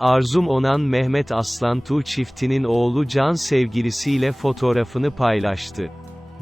Arzum Onan Mehmet Aslantuğ çiftinin oğlu Can sevgilisiyle fotoğrafını paylaştı.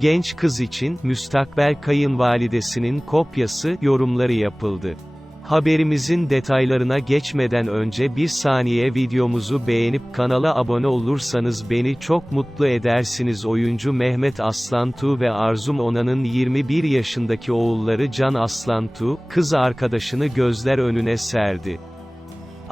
Genç kız için, müstakbel kayınvalidesinin kopyası, yorumları yapıldı. Haberimizin detaylarına geçmeden önce bir saniye videomuzu beğenip kanala abone olursanız beni çok mutlu edersiniz. Oyuncu Mehmet Aslantuğ ve Arzum Onan'ın 21 yaşındaki oğulları Can Aslantuğ, kız arkadaşını gözler önüne serdi.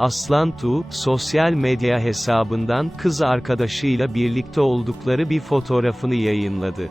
Aslantuğ, sosyal medya hesabından kız arkadaşıyla birlikte oldukları bir fotoğrafını yayınladı.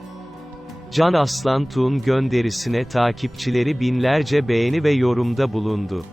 Can Aslantuğ'un gönderisine takipçileri binlerce beğeni ve yorumda bulundu.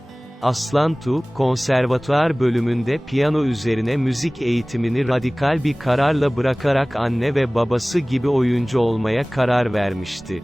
Aslantuğ, konservatuar bölümünde piyano üzerine müzik eğitimini radikal bir kararla bırakarak anne ve babası gibi oyuncu olmaya karar vermişti.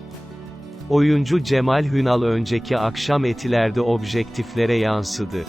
Oyuncu Cemal Hünal önceki akşam etilerde objektiflere yansıdı.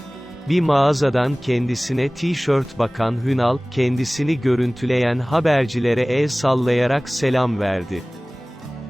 Bir mağazadan kendisine tişört bakan Hünal, kendisini görüntüleyen habercilere el sallayarak selam verdi.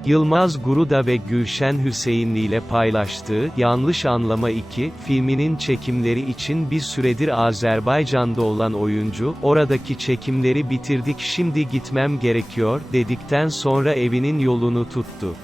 Yılmaz Guruda ve Gülşen Hüseyinli ile paylaştığı Yanlış Anlama 2 filminin çekimleri için bir süredir Azerbaycan'da olan oyuncu, oradaki çekimleri bitirdik şimdi gitmem gerekiyor dedikten sonra evinin yolunu tuttu.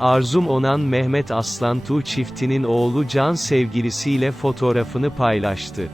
Arzum Onan Mehmet Aslantuğ çiftinin oğlu Can sevgilisiyle fotoğrafını paylaştı.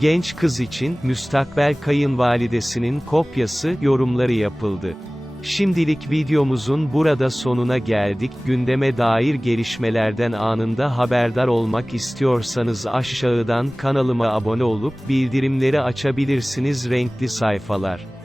Genç kız için, müstakbel kayınvalidesinin kopyası, yorumları yapıldı. Şimdilik videomuzun burada sonuna geldik. Gündeme dair gelişmelerden anında haberdar olmak istiyorsanız aşağıdan kanalıma abone olup bildirimleri açabilirsiniz renkli sayfalar.